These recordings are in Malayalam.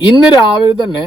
ഇന്ന് രാവിലെ തന്നെ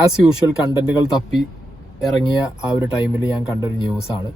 ആസ് യൂഷ്വൽ കണ്ടന്റുകൾ തപ്പി ഇറങ്ങിയ ആ ഒരു ടൈമിൽ ഞാൻ കണ്ടൊരു ന്യൂസാണ്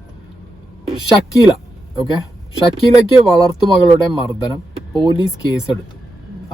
ഷക്കീല ഓക്കെ ഷക്കീലയ്ക്ക് വളർത്തുമകളുടെ മർദ്ദനം പോലീസ് കേസെടുത്തു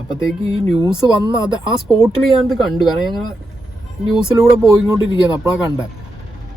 അപ്പോഴത്തേക്ക് ഈ ന്യൂസ് വന്ന അത് ആ സ്പോട്ടിൽ ഞാനത് കണ്ടു. കാരണം ഞങ്ങൾ ന്യൂസിലൂടെ പോയിക്കൊണ്ടിരിക്കുകയാണ് അപ്പോഴാണ് കണ്ടത്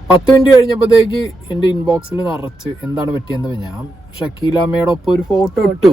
പത്ത് മിനിറ്റ് കഴിഞ്ഞപ്പോഴത്തേക്ക് എന്റെ ഇൻബോക്സിൽ നിറച്ച് എന്താണ് പറ്റിയെന്ന് ഞാൻ ഷക്കീലാമ്മയുടെ ഒപ്പം ഒരു ഫോട്ടോ ഇട്ടു.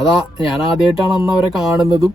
അതാ ഞാൻ ആദ്യമായിട്ടാണ് അന്ന് അവരെ കാണുന്നതും.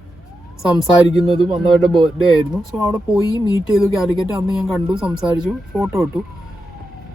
സംസാരിക്കുന്നതും അന്ന് അവരുടെ ബർത്ത്ഡേ ആയിരുന്നു. സോ അവിടെ പോയി മീറ്റ് ചെയ്തു കാലിക്കറ്റ്. അന്ന് ഞാൻ കണ്ടു സംസാരിച്ചു ഫോട്ടോ ഇട്ടു.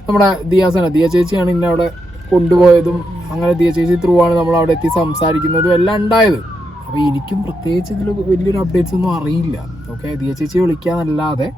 നമ്മുടെ ദിയാസന ദിയ ചേച്ചിയാണ് ഇന്നെ അവിടെ കൊണ്ടുപോയതും അങ്ങനെ ദിയ ചേച്ചി ത്രൂ ആണ് നമ്മൾ അവിടെ എത്തി സംസാരിക്കുന്നതും എല്ലാം ഉണ്ടായത്. അപ്പോൾ എനിക്കും പ്രത്യേകിച്ച് ഇതിൽ വലിയൊരു അപ്ഡേറ്റ്സ് ഒന്നും അറിയില്ല. ഓക്കെ ദിയ ചേച്ചി വിളിക്കാന്നല്ലാതെ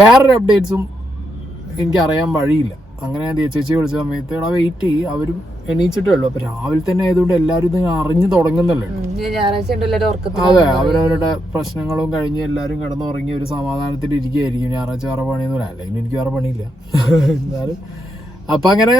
വേറൊരു അപ്ഡേറ്റ്സും എനിക്ക് അറിയാൻ വഴിയില്ല. അങ്ങനെ ഞാൻ ചേച്ചി വിളിച്ച സമയത്ത് അവിടെ വെയിറ്റ് ചെയ്യും. അവരും എണീച്ചിട്ടേ ഉള്ളൂ. അപ്പൊ രാവിലെ തന്നെ ആയതുകൊണ്ട് എല്ലാവരും ഇത് അറിഞ്ഞു തുടങ്ങുന്നല്ലേ അതെ അവരവരുടെ പ്രശ്നങ്ങളും കഴിഞ്ഞ് എല്ലാവരും കിടന്നുറങ്ങി ഒരു സമാധാനത്തിൽ ഇരിക്കുകയായിരിക്കും ഞായറാഴ്ച വേറെ പണിയൊന്നുമില്ല അല്ലെങ്കിൽ എനിക്ക് വേറെ പണിയില്ല. എന്നാലും. അപ്പം അങ്ങനെ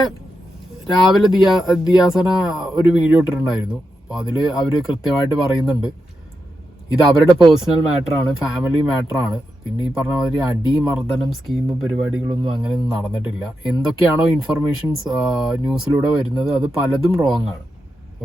രാവിലെ ദിയാ ദിയാസന ഒരു വീഡിയോ ഇട്ടിട്ടുണ്ടായിരുന്നു. അപ്പോൾ അതിൽ അവർ കൃത്യമായിട്ട് പറയുന്നുണ്ട്. ഇത് അവരുടെ പേഴ്സണൽ മാറ്ററാണ് ഫാമിലി മാറ്ററാണ് പിന്നെ ഈ പറഞ്ഞ മാതിരി അടി മർദ്ദനം സ്കീം പരിപാടികളൊന്നും അങ്ങനെയൊന്നും നടന്നിട്ടില്ല. എന്തൊക്കെയാണോ ഇൻഫർമേഷൻസ് ന്യൂസിലൂടെ വരുന്നത് അത് പലതും റോങ് ആണ്.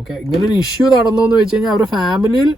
ഓക്കെ ഇങ്ങനെ ഒരു ഇഷ്യൂ നടന്നു എന്ന് വെച്ച് കഴിഞ്ഞാൽ അവരുടെ ഫാമിലിയിൽ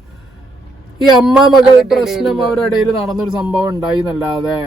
ഈ അമ്മ മകൾ പ്രശ്നം അവരുടെ ഇടയിൽ നടന്നൊരു സംഭവം ഉണ്ടായി എന്നല്ലാതെ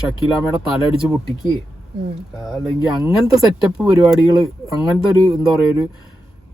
ഷക്കീലാമ്മയുടെ തലയടിച്ച് പൊട്ടിക്കുകയെ. അല്ലെങ്കിൽ അങ്ങനത്തെ സെറ്റപ്പ് പരിപാടികൾ അങ്ങനത്തെ ഒരു എന്താ പറയുക ഒരു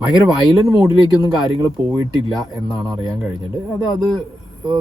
ഭയങ്കര വയലന്റ് മോഡിലേക്കൊന്നും കാര്യങ്ങൾ പോയിട്ടില്ല എന്നാണ് അറിയാൻ കഴിഞ്ഞത്. അത് അത്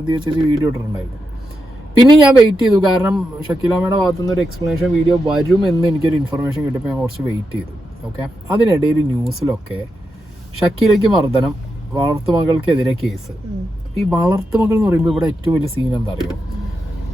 ദിയ വീഡിയോ ഇട്ടിട്ടുണ്ടായിരുന്നു. പിന്നെ ഞാൻ വെയിറ്റ് ചെയ്തു. കാരണം ഷക്കീലാമയുടെ ഭാഗത്തു നിന്ന് ഒരു എക്സ്പ്ലനേഷൻ വീഡിയോ വരും എന്ന് എനിക്കൊരു ഇൻഫർമേഷൻ കിട്ടിയപ്പോൾ ഞാൻ കുറച്ച് വെയിറ്റ് ചെയ്തു. ഓക്കെ അതിനിടയിൽ ന്യൂസിലൊക്കെ ഷക്കീലയ്ക്ക് മർദ്ദനം വളർത്തുമകൾക്കെതിരെ കേസ് ഈ വളർത്തുമകൾ എന്ന് പറയുമ്പോൾ ഇവിടെ ഏറ്റവും വലിയ സീൻ എന്താ അറിയോ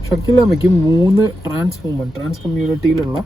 ഷക്കീലമ്മയ്ക്ക് മൂന്ന് ട്രാൻസ് വുമൺ ട്രാൻസ് കമ്മ്യൂണിറ്റിയിലുള്ള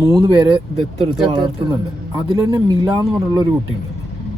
മൂന്ന് പേരെ ദത്തെടുത്ത് വളർത്തുന്നുണ്ട്. അതിൽ തന്നെ മില എന്ന് പറഞ്ഞുള്ള ഒരു കുട്ടിയുണ്ട്.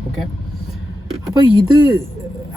ഓക്കെ? അപ്പോൾ ഇത്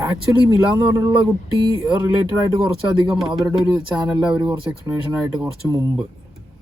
ആക്ച്വലി മില എന്ന് പറഞ്ഞുള്ള കുട്ടി റിലേറ്റഡ് ആയിട്ട് കുറച്ചധികം അവരുടെ ഒരു ചാനലിൽ അവർ കുറച്ച് എക്സ്പ്ലനേഷൻ ആയിട്ട് കുറച്ച് മുമ്പ്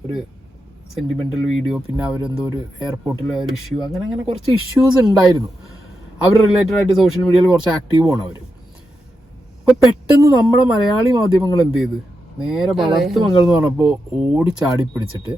ഒരു സെന്റിമെന്റൽ വീഡിയോ പിന്നെ അവരെന്തോ ഒരു എയർപോർട്ടിലെ ഒരു ഇഷ്യൂ അങ്ങനെ അങ്ങനെ കുറച്ച് ഇഷ്യൂസ് ഉണ്ടായിരുന്നു. അവർ റിലേറ്റഡ് ആയിട്ട് സോഷ്യൽ മീഡിയയിൽ കുറച്ച് ആക്റ്റീവാണ് അവർ അപ്പോൾ പെട്ടെന്ന് നമ്മുടെ മലയാളി മാധ്യമങ്ങൾ എന്ത് ചെയ്ത്? നേരെ വളർത്തു മകൾ എന്ന് പറഞ്ഞപ്പോൾ ഓടി ചാടി പിടിച്ചിട്ട്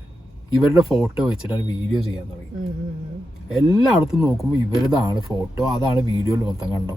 ഇവരുടെ ഫോട്ടോ വെച്ചിട്ടാണ് വീഡിയോ ചെയ്യാൻ തുടങ്ങി. എല്ലായിടത്തും നോക്കുമ്പോൾ ഇവരതാണ് ഫോട്ടോ അതാണ് വീഡിയോയിൽ മൊത്തം കണ്ടോ.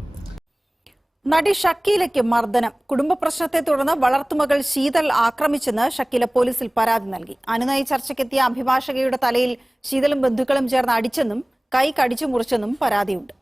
നടി ഷക്കീലയ്ക്ക് മർദ്ദനം. കുടുംബ പ്രശ്നത്തെ തുടർന്ന് വളർത്തുമകൾ ശീതൾ ആക്രമിച്ചെന്ന് ഷക്കീല പോലീസിൽ പരാതി നൽകി. അനുനയ ചർച്ചയ്ക്കെത്തിയ അഭിഭാഷകയുടെ തലയിൽ ശീതലും ബന്ധുക്കളും ചേർന്ന് അടിച്ചെന്നും കൈ കടിച്ചു മുറിച്ചെന്നും പരാതിയുണ്ട്.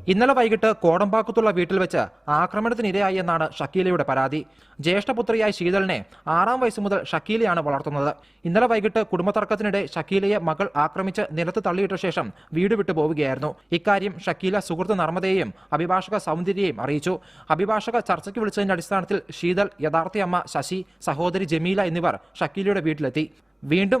ഇന്നലെ വൈകിട്ട് കോടമ്പാക്കത്തുള്ള വീട്ടിൽ വെച്ച് ആക്രമണത്തിനിരയായി എന്നാണ് ഷക്കീലയുടെ പരാതി. ജ്യേഷ്ഠപുത്രിയായ ശീതളിനെ ആറാം വയസ്സ് മുതൽ ഷക്കീലയാണ് വളർത്തുന്നത്. ഇന്നലെ വൈകിട്ട് കുടുംബതർക്കത്തിനിടെ ഷക്കീലയെ മകൾ ആക്രമിച്ച് നിലത്ത് തള്ളിയിട്ട ശേഷം വീട് വിട്ടു പോവുകയായിരുന്നു. ഇക്കാര്യം ഷക്കീല സുഹൃത്ത് നർമ്മദയെയും അഭിഭാഷക സൗന്ദര്യയെയും അറിയിച്ചു. അഭിഭാഷക ചർച്ചയ്ക്ക് വിളിച്ചതിന്റെ അടിസ്ഥാനത്തിൽ ശീതൽ യഥാർത്ഥ അമ്മ ശശി സഹോദരി ജമീല എന്നിവർ ഷക്കീലയുടെ വീട്ടിലെത്തി. വീണ്ടും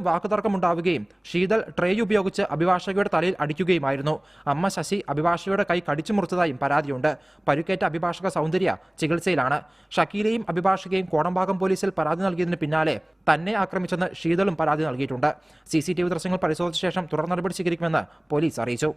വാക്കുതർക്കമുണ്ടാവുകയും ശീതൽ ട്രേ ഉപയോഗിച്ച് അഭിഭാഷകയുടെ തലയിൽ അടിക്കുകയുമായിരുന്നു. അമ്മ ശശി അഭിഭാഷകയുടെ കൈ കടിച്ചു മുറിച്ചതായും പരാതിയുണ്ട്. പരുക്കേറ്റ അഭിഭാഷക സൗന്ദര്യ ചികിത്സയിലാണ്. ഷക്കീലയും അഭിഭാഷകയും കോടമ്പാകം പോലീസിൽ പരാതി നൽകിയതിന് പിന്നാലെ തന്നെ ആക്രമിച്ചെന്ന് ശീതളും പരാതി നൽകിയിട്ടുണ്ട്. സി സി ടി വി ദൃശ്യങ്ങൾ പരിശോധിച്ച ശേഷം തുടർ നടപടി സ്വീകരിക്കുമെന്ന് പോലീസ് അറിയിച്ചു.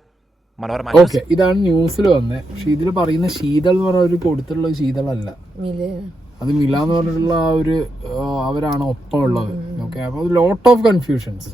മനോരമ ഓക്കെ ഇതാണ് ന്യൂസിൽ വന്നത് പക്ഷെ ഇതിൽ പറയുന്ന ശീതൾ എന്ന് പറഞ്ഞ ഒരു കൊടുത്തുള്ള ശീതളല്ല. അത് മില എന്ന് പറഞ്ഞിട്ടുള്ള ആ ഒരു അവരാണ് ഒപ്പം ഉള്ളത്. ഓക്കെ അപ്പോൾ ലോട്ട് ഓഫ് കൺഫ്യൂഷൻസ്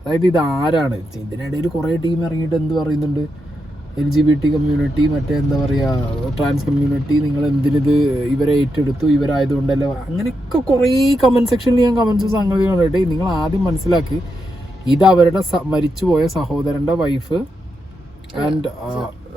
അതായത് ഇത് ആരാണ്? ഇതിനിടയിൽ കുറേ ടീം ഇറങ്ങിയിട്ട് എന്ത് പറയുന്നുണ്ട്? L G B T community മറ്റേ എന്താ പറയുക ട്രാൻസ് കമ്മ്യൂണിറ്റി നിങ്ങൾ എന്തിനിത് ഇവരെ ഏറ്റെടുത്തു? ഇവരായതുകൊണ്ടല്ല? അങ്ങനെയൊക്കെ കുറേ കമന്റ് സെക്ഷനിൽ ഞാൻ കമൻസ് സംഗതി കണ്ടിട്ട് നിങ്ങൾ ആദ്യം മനസ്സിലാക്കി ഇത് അവരുടെ മരിച്ചുപോയ സഹോദരന്റെ വൈഫ് ആൻഡ്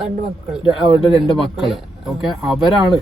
രണ്ട് മക്കൾ അവരുടെ രണ്ട് മക്കൾ. ഓക്കെ അവരാണ്.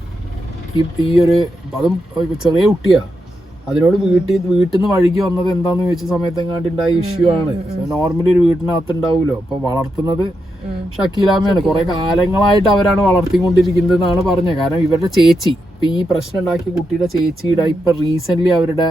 ഈ ഈ ഒരു അതും ചെറിയ കുട്ടിയാ. അതിനോട് വീട്ടിൽ വീട്ടിൽ നിന്ന് വഴുകി വന്നത് എന്താന്ന് ചോദിച്ച സമയത്ത് എങ്ങാണ്ട് ഉണ്ടായ ഇഷ്യൂ ആണ്. നോർമലി ഒരു വീട്ടിനകത്ത് ഉണ്ടാവുമല്ലോ അപ്പൊ വളർത്തുന്നത് ഷക്കീലാമയാണ് കുറെ കാലങ്ങളായിട്ട് അവരാണ് വളർത്തിക്കൊണ്ടിരിക്കുന്നത് എന്നാണ് പറഞ്ഞത്. കാരണം ഇവരുടെ ചേച്ചി ഇപ്പൊ ഈ പ്രശ്നം ഉണ്ടാക്കിയ കുട്ടിയുടെ ചേച്ചിയുടെ ഇപ്പൊ റീസെന്റ് അവരുടെ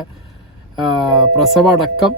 പ്രസവ അടക്കം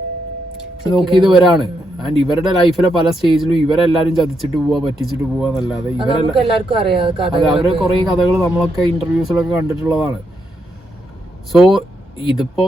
നോക്കിയത് ഇവരാണ് ആൻഡ് ഇവരുടെ ലൈഫിലെ പല സ്റ്റേജിലും ഇവരെല്ലാരും ചതിച്ചിട്ട് പോവാ പറ്റിച്ചിട്ട് പോവാ എന്നല്ലാതെ ഇവരെല്ലാം നമുക്ക് എല്ലാവർക്കും അറിയാം കഥ അതെ അവര് കുറെ കഥകൾ നമ്മളൊക്കെ ഇന്റർവ്യൂസിലൊക്കെ കണ്ടിട്ടുള്ളതാണ് സോ ഇതിപ്പോ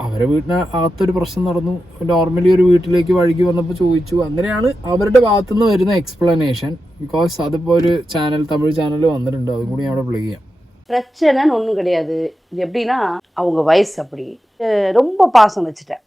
അവരെ വീട്ടിന് അകത്തൊരു പ്രശ്നം നടന്നു നോർമലി ഒരു വീട്ടിലേക്ക് വഴുകി വന്നപ്പോൾ ചോദിച്ചു അങ്ങനെയാണ് അവരുടെ ഭാഗത്തു നിന്ന് വരുന്ന എക്സ്പ്ലനേഷൻ ബിക്കോസ് അതിപ്പോൾ ഒരു ചാനൽ തമിഴ് ചാനൽ വന്നിട്ടുണ്ട് അതും കൂടി ഞാൻ അവിടെ പ്ലേ ചെയ്യാം பிரச்சனைன்னு ஒன்றும் கிடையாது இது எப்படின்னா அவங்க வயசு அப்படி அஹ் ரொம்ப பாசம் வச்சுட்டேன்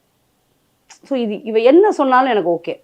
ஸோ இது இவ என்ன சொன்னாலும் எனக்கு ஓகே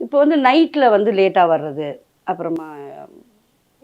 இப்போ வந்து நைட்டில் வந்து லேட்டாக வர்றது அப்புறமா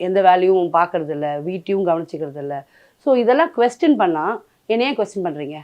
எந்த வேலையும் பார்க்கறது இல்லை வீட்டையும் கவனிச்சிக்கிறது இல்லை ஸோ இதெல்லாம் கொஸ்டின் பண்ணால் என்னையே கொஸ்டின் பண்ணுறீங்க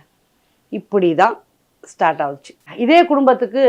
இப்படி தான் ஸ்டார்ட் ஆகுச்சு இதே குடும்பத்துக்கு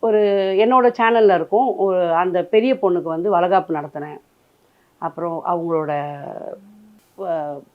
ஒரு என்னோடய சேனலில் இருக்கும் ஒரு அந்த பெரிய பொண்ணுக்கு வந்து வளகாப்பு நடத்தினேன். அப்புறம் அவங்களோட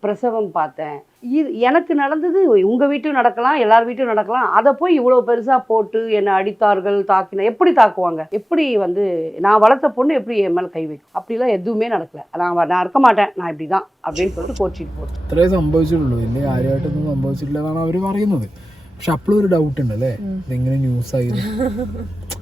பிரசவம் பார்த்தேன் இது எனக்கு நடந்தது உங்கள் வீட்டும் நடக்கலாம் எல்லார் வீட்டும் நடக்கலாம் அதை போய் இவ்வளோ பெருசாக போட்டு என்னை அடித்தார்கள் தாக்கின எப்படி தாக்குவாங்க எப்படி வந்து நான் வளர்த்த பொண்ணு எப்படி என் மேலே கை வைக்கும் அப்படிலாம் எதுவுமே நடக்கல நான் வ- நான் இருக்க மாட்டேன் நான் இப்படி தான் அப்படின்னு சொல்லிட்டு கோச்சிட்டு போட்டேன் ഇത്രേ സംഭവിച്ചിട്ടുള്ളൂ വലിയ കാര്യമായിട്ടൊന്നും സംഭവിച്ചിട്ടില്ല എന്നാണ് അവർ പറയുന്നത് പക്ഷെ അപ്പോഴും ഒരു ഡൗട്ട് ഉണ്ട് അല്ലേ ഇതെങ്ങനെ ന്യൂസ് ആയി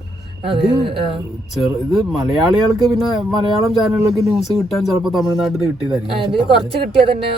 ചെറു ഇത് മലയാളികൾക്ക് പിന്നെ മലയാളം ചാനലിലേക്ക് ന്യൂസ് കിട്ടാൻ ചിലപ്പോൾ തമിഴ്നാട്ടിൽ നിന്ന് കിട്ടിയതായിരിക്കും കുറച്ച് കിട്ടിയാൽ തന്നെ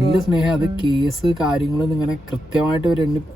ഇല്ല സ്നേഹം അത് കേസ് കാര്യങ്ങളും ഇങ്ങനെ കൃത്യമായിട്ട് ഇവർ എനിക്ക്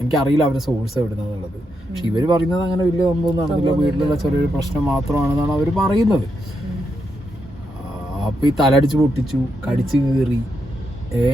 എനിക്കറിയില്ല അവരുടെ സോഴ്സ് എവിടുന്നുള്ളത് പക്ഷെ ഇവർ പറയുന്നത് അങ്ങനെ വലിയ സംഭവം നടന്നില്ല. വീട്ടിലുള്ള ചെറിയൊരു പ്രശ്നം മാത്രമാണെന്നാണ് അവർ പറയുന്നത്. അപ്പൊ ഈ തലടിച്ച് പൊട്ടിച്ചു കടിച്ചു കീറി ഏ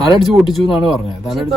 തലടിച്ച് പൊട്ടിച്ചു എന്നാണ് പറഞ്ഞത്. തലടിച്ച്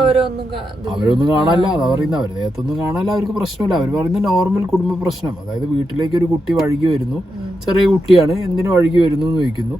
അവരൊന്നും കാണാനില്ല. അതാ പറയുന്നത് അവർ ദേഹത്തൊന്നും കാണാനില്ല. അവർക്ക് പ്രശ്നമില്ല. അവർ പറയുന്നത് നോർമൽ കുടുംബ പ്രശ്നം. അതായത് വീട്ടിലേക്ക് ഒരു കുട്ടി വഴുകി വരുന്നു. ചെറിയ കുട്ടിയാണ്. എന്തിനു വഴുകി വരുന്നു എന്ന് ചോദിക്കുന്നു.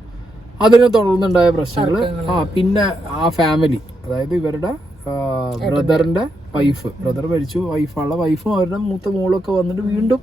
അതിനെ തുടർന്നുണ്ടായ പ്രശ്നങ്ങൾ ആ പിന്നെ ആ ഫാമിലി അതായത് ഇവരുടെ ബ്രദറിന്റെ വൈഫ് ബ്രദർ മരിച്ചു. വൈഫാണുള്ള വൈഫും അവരുടെ മൂത്ത മോളൊക്കെ വന്നിട്ട് വീണ്ടും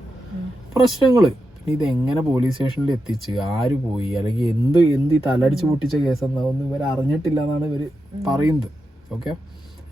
പ്രശ്നങ്ങൾ പിന്നെ ഇത് എങ്ങനെ പോലീസ് സ്റ്റേഷനിൽ എത്തിച്ച്? ആര് പോയി? അല്ലെങ്കിൽ എന്ത് എന്ത് ഈ തലടിച്ച് പൊട്ടിച്ച കേസ് എന്നാതൊന്നും ഇവർ അറിഞ്ഞിട്ടില്ല എന്നാണ് ഇവർ പറയുന്നത്. ഓക്കെ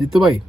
ജിത്തുബായി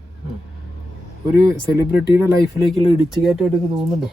ഒരു സെലിബ്രിറ്റിയുടെ ലൈഫിലേക്കുള്ള ഇടിച്ചു കയറ്റമായിട്ട് എനിക്ക് തോന്നുന്നുണ്ടോ.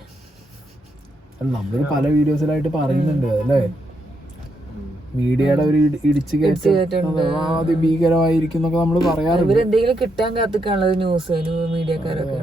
അല്ല നമ്മൾ പല വീഡിയോസിലായിട്ട് പറയുന്നുണ്ട് അല്ലേ? മീഡിയയുടെ ഒരു ഇടി- ഇടിച്ചു കയറ്റം അത് അതിഭീകരമായിരിക്കും എന്നൊക്കെ നമ്മൾ പറയാറുണ്ട്. കിട്ടാൻ കാത്തിക്കാണുള്ളത് ന്യൂസ് മീഡിയക്കാരൊക്കെ.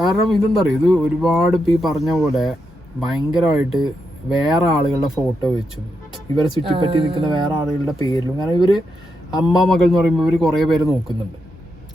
കാരണം ഇതെന്താ പറയുക ഇത് ഒരുപാട് ഈ പറഞ്ഞ പോലെ ഭയങ്കരമായിട്ട് വേറെ ആളുകളുടെ ഫോട്ടോ വെച്ചും ഇവരെ ചുറ്റിപ്പറ്റി നിൽക്കുന്ന വേറെ ആളുകളുടെ പേരിലും കാരണം ഇവര് അമ്മ മകൾ എന്ന് പറയുമ്പോൾ ഇവര് കുറെ പേര് നോക്കുന്നുണ്ട്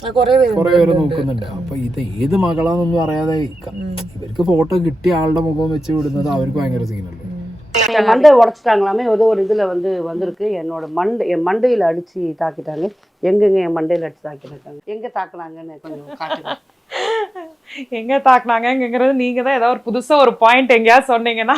ആ കൊറേ പേര് കുറെ പേര് നോക്കുന്നുണ്ട് അപ്പൊ ഇത് ഏത് മകളാന്നൊന്നും അറിയാതെ ക- ഇവർക്ക് ഫോട്ടോ കിട്ടിയ ആളുടെ മുഖം വെച്ച് വിടുന്നത് அவருக்கு ഭയങ്കര സീനല്ലേ என் மண்டை உடச்சிட்டாங்களாமே ஏதோ ஒரு இதில் வந்து வந்திருக்கு என்னோட மண்டை என் மண்டையில் அடித்து தாக்கிட்டாங்க எங்கெங்க என் மண்டையில் அடித்து தாக்கிட்டாங்க எங்கே தாக்குனாங்கன்னு கொஞ்சம் காட்டுங்க எங்க தாக்குனாங்கங்கிறது நீங்கள் தான் ஏதாவது ஒரு புதுசா ஒரு பாயிண்ட் எங்கேயாவது சொன்னீங்கன்னா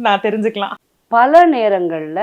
நான் தெரிஞ்சுக்கலாம். பல நேரங்களில்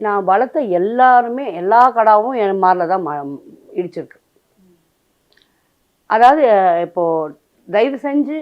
நான் வளர்த்த எல்லாருமே எல்லா கடாவும் என் மாரில் தான் ம- இடிச்சிருக்கு. அதாவது இப்போது இப்போ தயவு செஞ்சு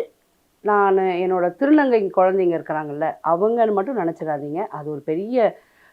நான் என்னோட திருநங்கை குழந்தைங்க இருக்கிறாங்கல்ல அவங்கன்னு மட்டும் நினச்சிடாதீங்க. அது ஒரு பெரிய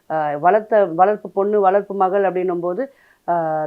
அஹ், வளர்த்த வளர்ப்பு பொண்ணு வளர்ப்பு மகள் அப்படின்னும் போது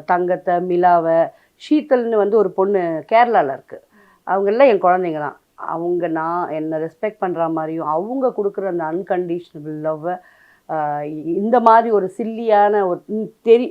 தங்கத்தை மிலாவை ஷீத்தல்னு வந்து ஒரு பொண்ணு கேரளாவில் இருக்குது அவங்கெல்லாம் என் குழந்தைங்க தான் அவங்க நான் என்னை ரெஸ்பெக்ட் பண்ணுற மாதிரியும் அவங்க கொடுக்குற அந்த அன்கண்டிஷனபிள் லவ்வை இந்த மாதிரி ஒரு சில்லியான ஒரு ம், தெரி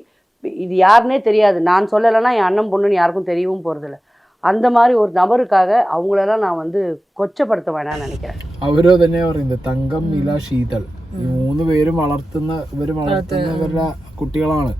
இது யாருன்னே தெரியாது நான் சொல்லலைன்னா என் அண்ணன் பொண்ணுன்னு யாருக்கும் தெரியவும் போகிறதில்ல அந்த மாதிரி ஒரு நபருக்காக அவங்களெல்லாம் நான் வந்து கொச்சப்படுத்த வேணாம்னு நினைக்கிறேன் അവരോ തന്നെയാ പറയുന്നത് തങ്കം മില ശീതൾ ഈ മൂന്ന് പേരും വളർത്തുന്ന ഇവര് വളർത്തുന്ന ഇവരുടെ കുട്ടികളാണ്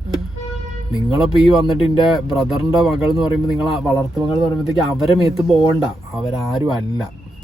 നിങ്ങളിപ്പോ ഈ വന്നിട്ട് എന്റെ ബ്രദറിന്റെ മകൾ എന്ന് പറയുമ്പോൾ നിങ്ങൾ വളർത്തു മകൾ എന്ന് പറയുമ്പോഴത്തേക്ക് അവരെ മേത്ത് പോകണ്ട അവരാരും അല്ല.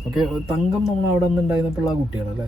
ഓക്കെ തങ്കം നമ്മൾ അവിടെ നിന്നുണ്ടായിരുന്നപ്പോൾ ആ കുട്ടിയാണ് അല്ലേ?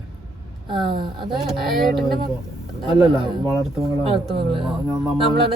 അല്ലല്ല വളർത്തു മകളാണ്. വളർത്തുമകൾ. ആ, ഞാൻ-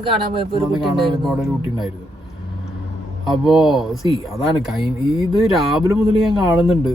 കാണാൻ ഒരു നമ്മൾ കുട്ടി കാണാൻ ഉണ്ടായിരുന്നു പോയപ്പോ അവിടെ ഒരു കുട്ടി ഉണ്ടായിരുന്നു അപ്പോ സി അതാണ് കൈ ഇത് രാവിലെ മുതൽ ഞാൻ കാണുന്നുണ്ട്.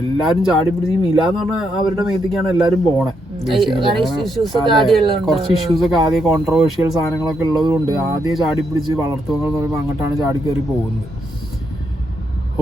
എല്ലാരും ചാടി പിടിച്ച് ഈ മില എന്ന് പറഞ്ഞാൽ അവരുടെ മേത്തേക്കാണ് എല്ലാരും പോണേ basically. അങ്ങനെ അങ്ങനെ issues ഒക്കെ അതെ, ആദ്യം ഉള്ളതുകൊണ്ട് കുറച്ച് ഇഷ്യൂസ് ഒക്കെ ആദ്യം കോൺട്രവേഴ്ഷ്യൽ സാധനങ്ങളൊക്കെ ഉള്ളത് കൊണ്ട് ആദ്യം ചാടി പിടിച്ച് വളർത്തുമകൾ എന്ന് പറയുമ്പോൾ അങ്ങോട്ടാണ് ചാടി കയറി പോകുന്നത്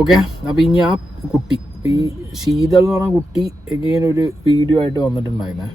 ഓക്കെ അപ്പൊ ഇനി ആ കുട്ടി ഇപ്പൊ ഈ ശീതൾ എന്ന് പറഞ്ഞ കുട്ടി എങ്ങനെ ഒരു വീഡിയോ ആയിട്ട് വന്നിട്ടുണ്ടായിരുന്നേ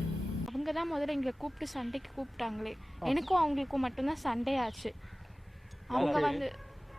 அவங்க தான் முதல்ல இங்கே கூப்பிட்டு சண்டைக்கு கூப்பிட்டாங்களே எனக்கும் அவங்களுக்கும் மட்டும்தான் சண்டை ஆச்சு அவங்க வந்து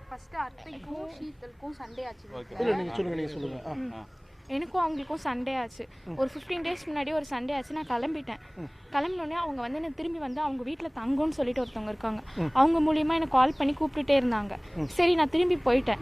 ஃபர்ஸ்ட் அத்தைக்கும் ஷீத்தலுக்கும் சண்டை ஆச்சு வீட்ல. ம். எனக்கும் அவங்களுக்கும் சண்டை ஆச்சு. ஒரு ஃபிஃப்டீன் டேஸ் முன்னாடி ஒரு சண்டே ஆச்சு நான் கிளம்பிட்டேன். கிளம்பினோடனே அவங்க வந்து என்ன திரும்பி வந்து அவங்க வீட்டில் தங்கம்னு சொல்லிட்டு ஒருத்தவங்க இருக்காங்க. அவங்க மூலியமாக எனக்கு கால் பண்ணி கூப்பிட்டுட்டே இருந்தாங்க. சரி நான் திரும்பி போயிட்டேன்.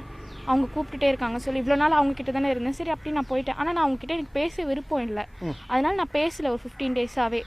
அவங்க கூப்பிட்டுட்டே இருக்காங்க சொல்லி இவ்வளோ நாள் அவங்க கிட்ட தானே இருந்தேன். சரி அப்படி நான் போயிட்டேன். ஆனால் நான் அவங்க கிட்ட எனக்கு பேச விருப்பம் இல்லை. அதனால நான் பேசல ஒரு ஃபிஃப்டீன் டேஸாகவே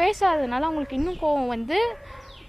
பேசாததுனால அவங்களுக்கு இன்னும் கோவம் வந்து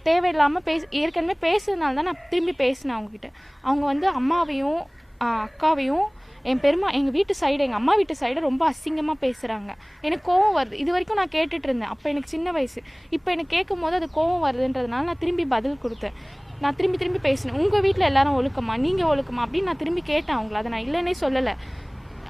தேவையில்லாமல் பேச ஏற்கனவே பேசுறதுனால தான் நான் திரும்பி பேசினேன் அவங்கக்கிட்ட அவங்க வந்து அம்மாவையும் அக்காவையும் என் பெருமா எங்கள் வீட்டு சைடு எங்கள் அம்மா வீட்டு சைடு ரொம்ப அசிங்கமாக பேசுகிறாங்க எனக்கு கோவம் வருது. இது வரைக்கும் நான் கேட்டுட்டு இருந்தேன். அப்போ எனக்கு சின்ன வயசு. இப்போ எனக்கு கேட்கும் போது அது கோவம் வருதுன்றதுனால நான் திரும்பி பதில் கொடுத்தேன். நான் திரும்பி திரும்பி பேசினேன். உங்கள் வீட்டில் எல்லாரும் ஒழுக்கமா? நீங்கள் ஒழுக்கமா? அப்படின்னு நான் திரும்பி கேட்டேன் அவங்கள. அதை நான் இல்லைன்னே சொல்லலை.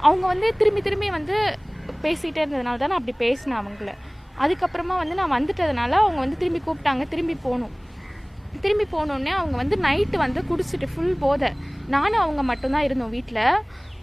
அவங்க வந்து திரும்பி திரும்பி வந்து பேசிகிட்டே இருந்ததுனால தான் நான் அப்படி பேசினேன் அவங்கள. அதுக்கப்புறமா வந்து நான் வந்துட்டதுனால அவங்க வந்து திரும்பி கூப்பிட்டாங்க. திரும்பி போகணும். திரும்பி போனோடனே அவங்க வந்து நைட்டு வந்து குடிச்சிட்டு ஃபுல் போதை. நானும் அவங்க மட்டும்தான் இருந்தோம் வீட்டில்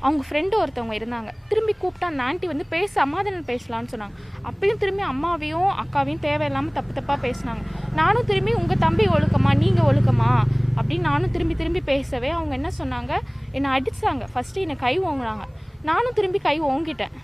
அவங்க ஃப்ரெண்டு ஒருத்தவங்க இருந்தாங்க. திரும்பி கூப்பிட்டா அந்த ஆண்டி வந்து பேச சமாதானம் பேசலான்னு சொன்னாங்க. அப்பயும் திரும்பி அம்மாவையும் அக்காவையும் தேவையில்லாமல் தப்பு தப்பாக பேசினாங்க. நானும் திரும்பி உங்கள் தம்பி ஒழுக்கமா? நீங்கள் ஒழுக்கமா? அப்படின்னு நானும் திரும்பி திரும்பி பேசவே அவங்க என்ன சொன்னாங்க? என்னை அடித்தாங்க ஃபஸ்ட்டு என்னை கை ஓங்குனாங்க. நானும் திரும்பி கை ஓங்கிட்டேன்.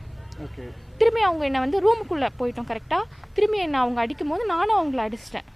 திரும்பி அவங்க என்னை வந்து ரூமுக்குள்ளே போயிட்டோம் கரெக்டாக திரும்பி என்னை அவங்க அடிக்கும் போது நானும் அவங்கள அடிச்சிட்டேன்.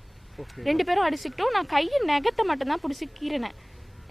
ரெண்டு பேரும் அடிச்சுக்கிட்டோம். நான் கையை நகத்தை மட்டும்தான் பிடிச்சி கீறினேன்.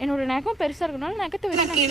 என்னோட நகம் பெருசாக இருக்கனால நகத்தை வச்சு நான்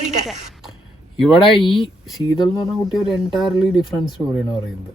ഇവിടെ ഈ ശീതൾ എന്ന് പറഞ്ഞ കുട്ടി ഒരു എന്റയർലി ഡിഫറെന്റ് സ്റ്റോറിയാണ് പറയുന്നത്.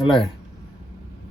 അല്ലേ?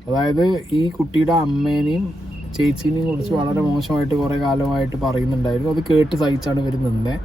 അതായത് ഈ കുട്ടിയുടെ അമ്മേനെയും ചേച്ചീനെയും കുറിച്ച് വളരെ മോശമായിട്ട് കുറേ കാലമായിട്ട് പറയുന്നുണ്ടായിരുന്നു. അത് കേട്ട് സഹിച്ചാണ് ഇവർ നിന്നത്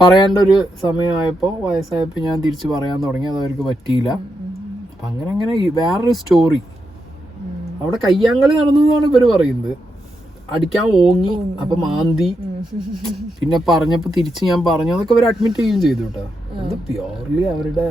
പറയേണ്ട ഒരു സമയമായപ്പോൾ വയസ്സായപ്പോൾ ഞാൻ തിരിച്ച് പറയാൻ തുടങ്ങി. അത് അവർക്ക് പറ്റിയില്ല. അപ്പം അങ്ങനെ അങ്ങനെ വേറൊരു സ്റ്റോറി അവിടെ കയ്യാങ്കളി നടന്നു എന്നാണ് ഇവർ പറയുന്നത്. അടിക്കാൻ ഓങ്ങി അപ്പം മാന്തി. പിന്നെ പറഞ്ഞപ്പോ തിരിച്ച് ഞാൻ പറഞ്ഞു അതൊക്കെ അവർ അഡ്മിറ്റ് ചെയ്യുകയും ചെയ്തു കേട്ടോ. അത് പ്യോർലി അവരുടെ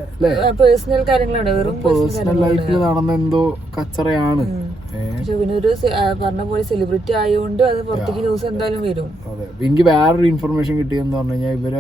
പേഴ്സണൽ കാര്യങ്ങളാണ് വെറും പേഴ്സണൽ ലൈഫിൽ നടന്ന എന്തോ കച്ചറയാണ്. പക്ഷെ പറഞ്ഞ പോലെ സെലിബ്രിറ്റി ആയതുകൊണ്ട് അത് പുറത്തേക്ക് ന്യൂസ് എന്തായാലും വരും. അതെ. എനിക്ക് വേറൊരു ഇൻഫർമേഷൻ കിട്ടിയെന്ന് പറഞ്ഞു കഴിഞ്ഞാൽ ഇവർ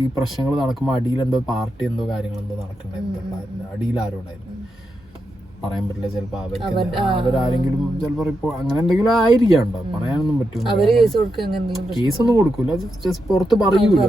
ഈ പ്രശ്നങ്ങൾ നടക്കുമ്പോൾ അടിയിൽ എന്തോ പാർട്ടി എന്തോ കാര്യങ്ങൾ എന്തോ നടക്കണ്ടായിരുന്നു അടിയിൽ ആരും ഉണ്ടായിരുന്നു പറയാൻ പറ്റില്ല ചിലപ്പോ അവർക്ക് അവരാരെങ്കിലും ചിലപ്പോ റിപ്പോർട്ട് അങ്ങനെ എന്തെങ്കിലും ആയിരിക്കാം ഉണ്ടോ പറയാനൊന്നും പറ്റൂല. അവർ കേസ് ഒന്നും കൊടുക്കൂല. ജസ്റ്റ് പുറത്ത് പറയൂല.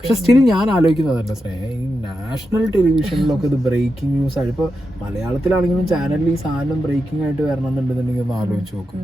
പക്ഷെ സ്റ്റിൽ ഞാൻ ആലോചിക്കുന്നതല്ല സ്നേഹ ഈ നാഷണൽ ടെലിവിഷനിലൊക്കെ ഇത് ബ്രേക്കിംഗ് ന്യൂസ് ആയിട്ട് ഇപ്പൊ മലയാളത്തിലാണെങ്കിലും ചാനലിൽ ഈ സാധനം ബ്രേക്കിംഗ് ആയിട്ട് വരണം എന്നുണ്ടെന്നുണ്ടെങ്കിൽ ഒന്ന് ആലോചിച്ച് നോക്ക്.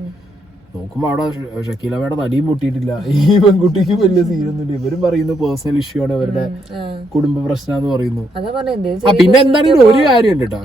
നോക്കുമ്പോ അവിടെ ഷക്കീലമ്മയുടെ തടിയും പൊട്ടിയിട്ടില്ല. ഈ പെൺകുട്ടിക്ക് വലിയ സീനൊന്നുമില്ല. ഇവരും പറയുന്നു പേഴ്സണൽ ഇഷ്യൂ ആണ് ഇവരുടെ ആ. കുടുംബ പ്രശ്നം എന്ന് പറയുന്നു പിന്നെ എന്താണെങ്കിലും ഒരു കേട്ടോ.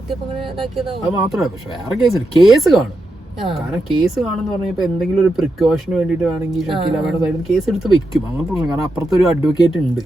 എത്തിയപ്പോ ഇങ്ങനെ ഇതാക്കിയതാവും. അത് മാത്രമല്ല പക്ഷെ വേറെ കേസില്ല കേസ് കാണും. കാരണം കേസ് കാണുന്ന പറഞ്ഞാൽ എന്തെങ്കിലും ഒരു പ്രിക്കോഷന് വേണ്ടിയിട്ട് വേണമെങ്കിൽ ഷക്കീല സൈഡിൽ കേസ് എടുത്ത് വെക്കും. അങ്ങനെ പ്രശ്നം. കാരണം അപ്പുറത്ത് ഒരു അഡ്വക്കേറ്റ് ഉണ്ട്.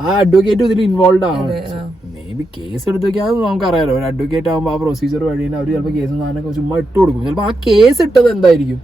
ആ. അഡ്വക്കേറ്റ് ഇതിൽ ഇൻവോൾവ് ആണ്. മേ ബി കേസ് എടുത്ത് വെക്കാൻ നമുക്ക് അറിയാലോ ഒരു അഡ്വക്കേറ്റ് ആകുമ്പോൾ ആ പ്രൊസീജിയർ വഴി അവർ ചിലപ്പോൾ കേസ് സാധനമൊക്കെ ചുമ്മാ ഇട്ട് കൊടുക്കും. ചിലപ്പോൾ ആ കേസ് ഇട്ടത് എന്തായിരിക്കും?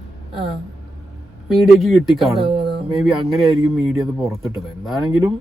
മീഡിയക്ക് കിട്ടിക്കാണും. കാണും മേബി മേ ബി അങ്ങനെയായിരിക്കും മീഡിയ അത് പുറത്തിട്ടത്. എന്താണെങ്കിലും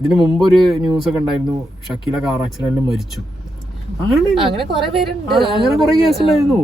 ഇതിനു മുമ്പ് ഒരു ന്യൂസ് ഒക്കെ ഉണ്ടായിരുന്നു. ഷക്കീല കാർ ആക്സിഡന്റിൽ മരിച്ചു. അങ്ങനെ അങ്ങനെ കൊറേ പേരുണ്ട്. അങ്ങനെ കുറെ കേസുണ്ടായിരുന്നു.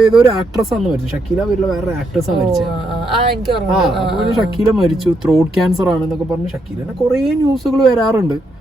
ഏതോ ഒരു ആക്ട്രസ് ആണ് മരിച്ചു ഷക്കീല പേരുള്ള വേറെ ആക്ട്രസ് ആണ് മരിച്ചത്. ആ, അപ്പൊ പിന്നെ ഷക്കീല മരിച്ചു. ത്രോട്ട് ക്യാൻസർ ആണെന്നൊക്കെ പറഞ്ഞ് ഷക്കീല കുറേ ന്യൂസുകൾ വരാറുണ്ട്.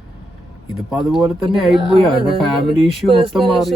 ഇതിപ്പോ അതുപോലെ തന്നെ ആയിപ്പോയി. അവരുടെ ഫാമിലി ഇഷ്യൂ മൊത്തം മാറി.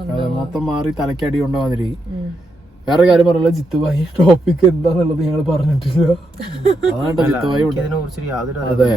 ആണ് മൊത്തം മാറി തലക്കടി കൊണ്ട മാതിരി. വേറെ കാര്യം പറഞ്ഞില്ല ജിത്തുബായി ടോപ്പിക് എന്താന്നുള്ളത് ഞങ്ങൾ പറഞ്ഞിട്ടില്ല. അതാണ് ജിത്തുബായി അതെ.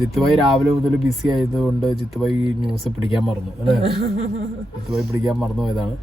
ജിത്തുബായി രാവിലെ മുതൽ ബിസി ആയതുകൊണ്ട് ജിത്തുബായി ന്യൂസ് പിടിക്കാൻ മറന്നു അല്ലേ? ജിത്തുബായി പിടിക്കാൻ മറന്നു പോയതാണ്.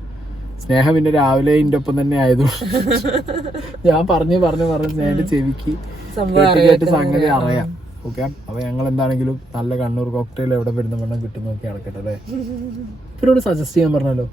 സ്നേഹം പിന്നെ രാവിലെ എന്റെ ഒപ്പം തന്നെ ആയതുകൊണ്ട് ഞാൻ പറഞ്ഞു പറഞ്ഞു പറഞ്ഞു സ്നേഹന്റെ ചെവിക്ക് സംഭവം കേട്ട് കേട്ട് സംഗതി അറിയാം. ഓക്കെ അപ്പൊ ഞങ്ങൾ എന്താണെങ്കിലും നല്ല കണ്ണൂർ കോക്ടെയിൽ എവിടെ വരുന്ന വെണ്ണം കിട്ടുന്നൊക്കെ നോക്കി നടക്കട്ടെ അല്ലേ? ഇവരോട് സജസ്റ്റ് ചെയ്യാൻ പറഞ്ഞല്ലോ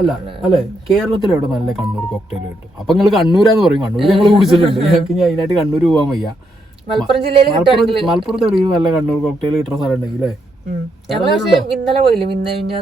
അല്ല അല്ലെ? കേരളത്തിൽ എവിടെ നല്ല കണ്ണൂർ കോക്ടെയിൽ കിട്ടും? അപ്പൊ നിങ്ങൾ കണ്ണൂരാന്ന് പറയും. കണ്ണൂർ ഞങ്ങൾ കുടിച്ചിട്ടുണ്ട്. ഞങ്ങൾക്ക് ഇനി അതിനായിട്ട് കണ്ണൂർ പോകാൻ വയ്യ. മലപ്പുറം ജില്ലയിൽ മലപ്പുറം മലപ്പുറത്ത് എവിടെയും നല്ല കണ്ണൂർ കോക്ടെയിൽ കിട്ടുന്ന സ്ഥലം ഉണ്ടെങ്കിൽ അല്ലേ? ഇന്നലെ പോയില്ലേ?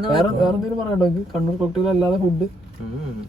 വേറെ വേറെ എന്തെങ്കിലും പറയണ്ടോ കണ്ണൂർ കോക്ടെയിൽ അല്ലാതെ ഫുഡ്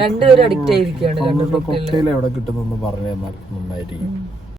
രണ്ടുപേരും അഡിക്റ്റ് ആയിരിക്കും കണ്ണൂർ കോക്ടെയിൽ എവിടെ കിട്ടുന്നെന്ന് പറഞ്ഞു തന്നാൽ നന്നായിരിക്കും.